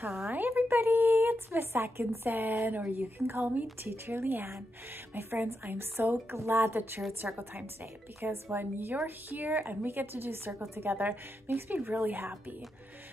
Hi everybody, it's Miss Atkinson, or you can call me Teacher Leanne. My friends, I'm so glad that you're at Circle Time today because when you're here and we get to do Circle together, makes me really happy.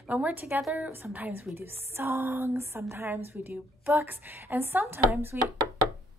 When we're together, sometimes we do songs, sometimes we do books, and sometimes we...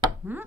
Hmm?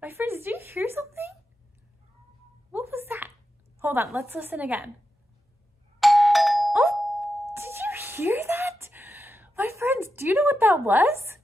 My friends, did you hear something? What was that? Hold on, let's listen again. Do you know what that was?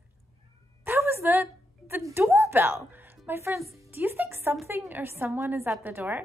That was the, the doorbell. My friends, do you think something or someone is at the door?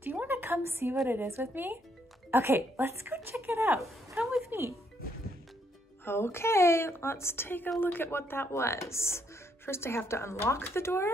Do you want to come see what it is with me? Okay, let's go check it out. Come with me. Okay, let's take a look at what that was. First, I have to unlock the door.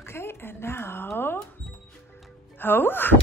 Okay, and now... Oh,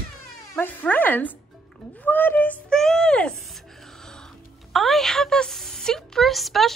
my friends, what is this?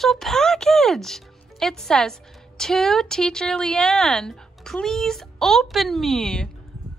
Special package. It says, To Teacher Leanne, please open me.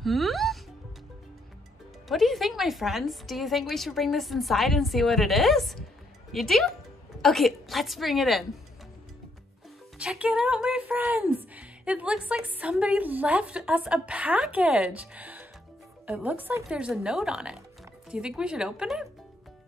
Hmm? What do you think, my friends? Do you think we should bring this inside and see what it is? You do? Okay, let's bring it in. Check it out, my friends. It looks like somebody left us a package. It looks like there's a note on it. Do you think we should open it?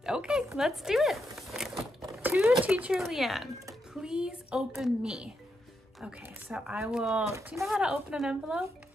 Okay, let's do it. To Teacher Leanne, please open me. Okay, so I will, do you know how to open an envelope?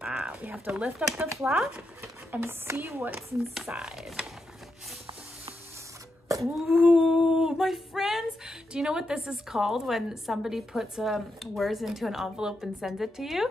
Ah, we have to lift up the flap and see what's inside. Ooh, my friends, do you know what this is called when somebody puts um, words into an envelope and sends it to you?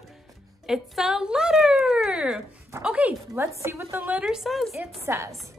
It's a letter. Okay, let's see what the letter says. It says,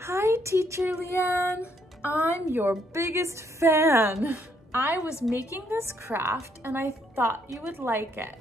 Hi, Teacher Leanne. I'm your biggest fan. I was making this craft and I thought you would like it.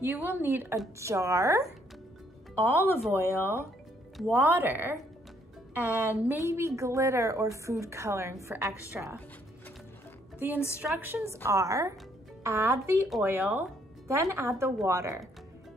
You will need a jar, olive oil, water, and maybe glitter or food coloring for extra. The instructions are add the oil, then add the water.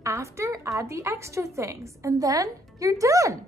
After, add the extra things, and then you're done.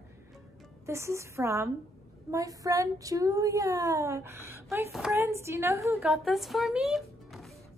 This is from my friend Julia. My friends, do you know who got this for me?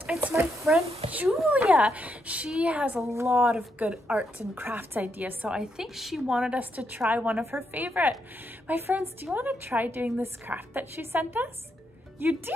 It's my friend Julia. She has a lot of good arts and crafts ideas, so I think she wanted us to try one of her favorite. My friends, do you want to try doing this craft that she sent us? You do?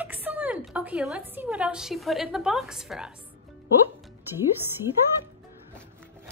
Excellent. Okay, let's see what else she put in the box for us. Oh, do you see that?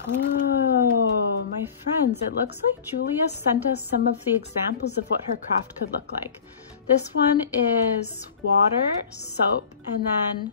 Oh, my friends, it looks like Julia sent us some of the examples of what her craft could look like. This one is water, soap, and then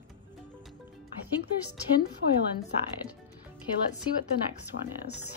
I think there's tin foil inside. Okay, let's see what the next one is.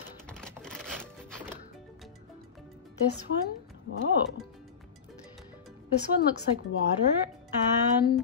This one, whoa. This one looks like water and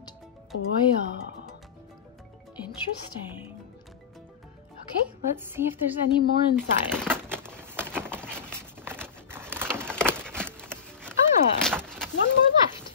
oil. Interesting. Okay, let's see if there's any more inside. Ah, one more left.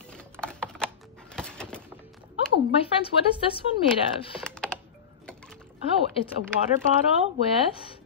Oh, my friends, what is this one made of? Oh, it's a water bottle with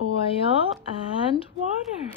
oil and water.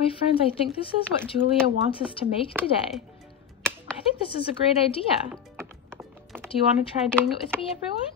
My friends, I think this is what Julia wants us to make today. I think this is a great idea. Do you want to try doing it with me, everyone?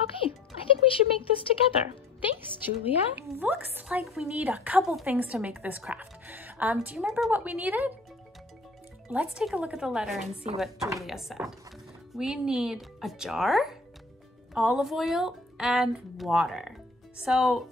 Okay, I think we should make this together. Thanks, Julia. Looks like we need a couple things to make this craft. Um, do you remember what we needed? Let's take a look at the letter and see what Julia said. We need a jar, olive oil, and water. So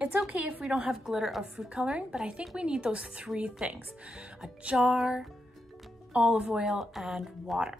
it's okay if we don't have glitter or food coloring, but I think we need those three things. A jar, olive oil, and water.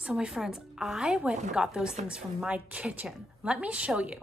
So my friends, I went and got those things from my kitchen. Let me show you.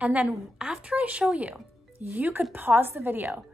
And then after I show you, you could pause the video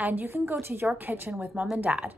and you can go to your kitchen with mom and dad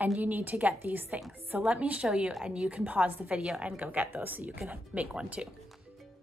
and you need to get these things. So let me show you and you can pause the video and go get those so you can make one too.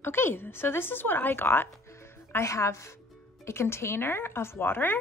Okay, so this is what I got. I have a container of water.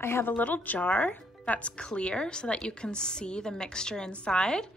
I have a little jar that's clear so that you can see the mixture inside.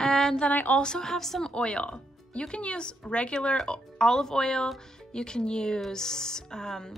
And then I also have some oil. You can use regular olive oil. You can use um,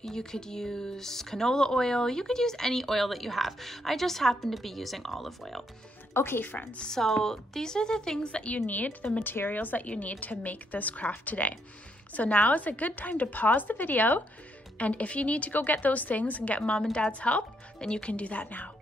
You could use canola oil. You could use any oil that you have. I just happen to be using olive oil. Okay, friends, so these are the things that you need, the materials that you need to make this craft today. So now is a good time to pause the video, and if you need to go get those things and get mom and dad's help, then you can do that now.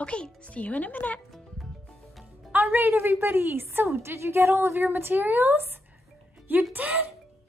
Okay, see you in a minute. All right, everybody. So did you get all of your materials? You did?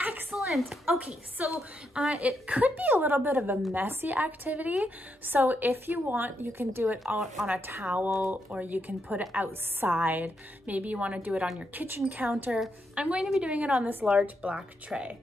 Excellent. Okay, so uh, it could be a little bit of a messy activity. So if you want, you can do it on, on a towel or you can put it outside. Maybe you want to do it on your kitchen counter. I'm going to be doing it on this large black tray.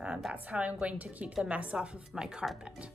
Uh, that's how I'm going to keep the mess off of my carpet.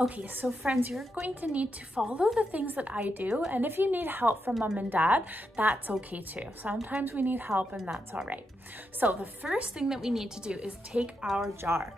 Okay, so friends, you're going to need to follow the things that I do. And if you need help from mom and dad, that's okay too. Sometimes we need help and that's all right. So the first thing that we need to do is take our jar.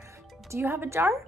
Do you have a jar?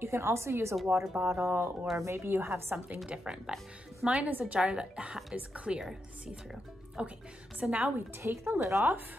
You can also use a water bottle or maybe you have something different, but mine is a jar that is clear, see-through. Okay, so now we take the lid off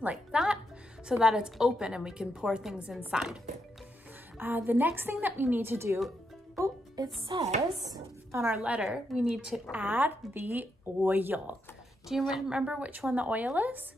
like that so that it's open and we can pour things inside. Uh, the next thing that we need to do, oh, it says on our letter, we need to add the oil. Do you remember which one the oil is?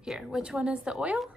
Here, which one is the oil?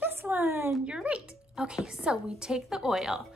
This one, you're right. Okay, so we take the oil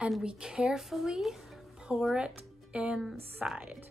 and we carefully pour it inside.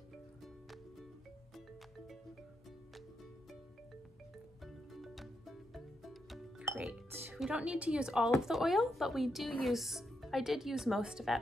Great. We don't need to use all of the oil, but we do use, I did use most of it.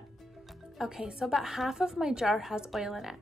Okay, so about half of my jar has oil in it.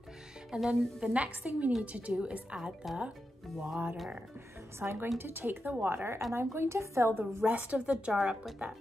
And then the next thing we need to do is add the water. So I'm going to take the water and I'm going to fill the rest of the jar up with that.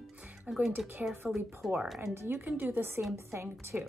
I'm going to carefully pour and you can do the same thing too.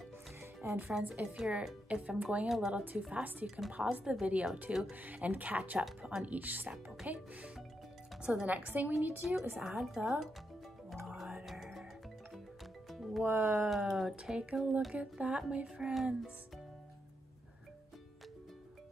And friends, if you're if I'm going a little too fast, you can pause the video too and catch up on each step, okay? So the next thing we need to do is add the water. Whoa, take a look at that, my friends.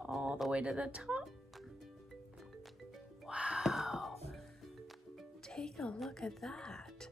All the way to the top. Wow, take a look at that.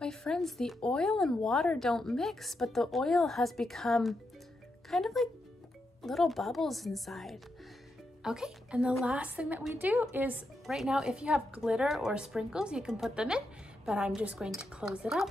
My friends, the oil and water don't mix, but the oil has become kind of like little bubbles inside. Okay, and the last thing that we do is right now, if you have glitter or sprinkles, you can put them in, but I'm just going to close it up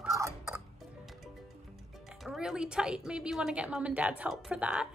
really tight. Maybe you wanna get mom and dad's help for that.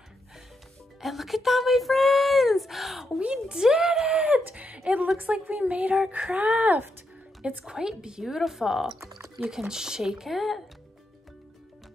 And look at that, my friends! We did it! It looks like we made our craft. It's quite beautiful. You can shake it.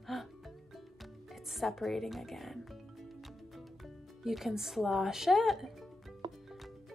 It's separating again. You can slosh it.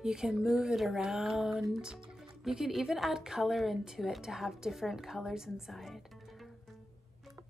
You can move it around. You can even add color into it to have different colors inside.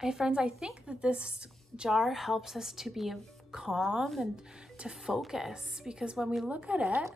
Hey friends, I think that this jar helps us to be calm and to focus because when we look at it,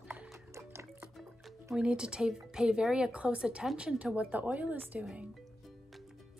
we need to pay very close attention to what the oil is doing.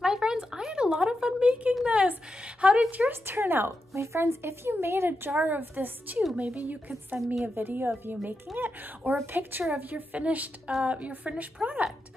My friends, I had a lot of fun making this. How did yours turn out? My friends, if you made a jar of this too, maybe you could send me a video of you making it or a picture of your finished, uh, your finished product.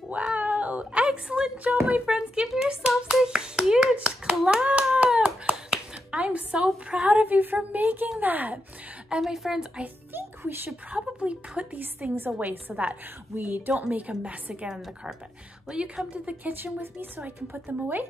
Wow, excellent job, my friends. Give yourselves a huge clap. I'm so proud of you for making that. And my friends, I we should probably put these things away so that we don't make a mess again on the carpet. Will you come to the kitchen with me so I can put them away?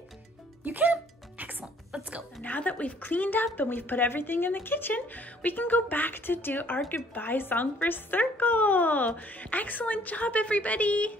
You can? Excellent, let's go. Now that we've cleaned up and we've put everything in the kitchen, we can go back to do our goodbye song for Circle. Excellent job, everybody.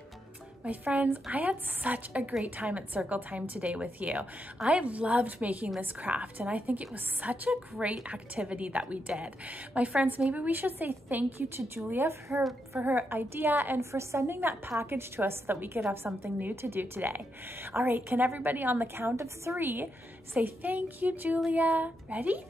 My friends, I had such a great time at Circle Time today with you. I loved making this craft and I think it was such a great activity that we did. My friends, maybe we should say thank you to Julia for her, for her idea and for sending that package to us so that we could have something new to do today. All right, can everybody on the count of three say thank you, Julia? Ready?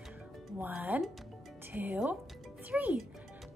One, two, three.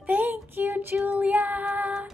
Thank you, Julia.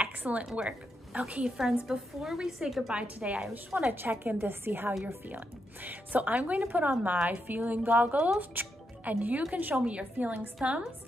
Excellent work. Okay, friends, before we say goodbye today, I just want to check in to see how you're feeling. So I'm going to put on my feeling goggles and you can show me your feelings thumbs.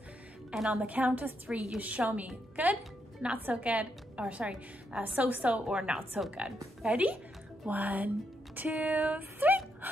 And on the count of three, you show me good, not so good, or sorry, uh, so-so or not so good. Ready? One, two, three.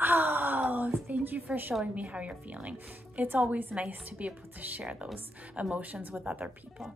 Oh, thank you for showing me how you're feeling. It's always nice to be able to share those emotions with other people.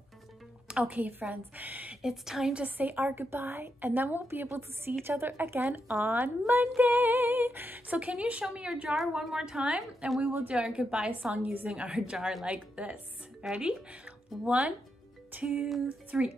Okay, friends, it's time to say our goodbye and then we'll be able to see each other again on Monday. So can you show me your jar one more time? And we will do our goodbye song using our jar like this. Ready? One, two, three.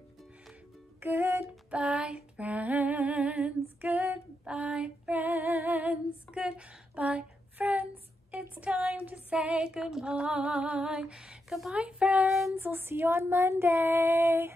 Goodbye, friends. Goodbye, friends. Goodbye, friends. It's time to say goodbye. Goodbye, friends. We'll see you on Monday.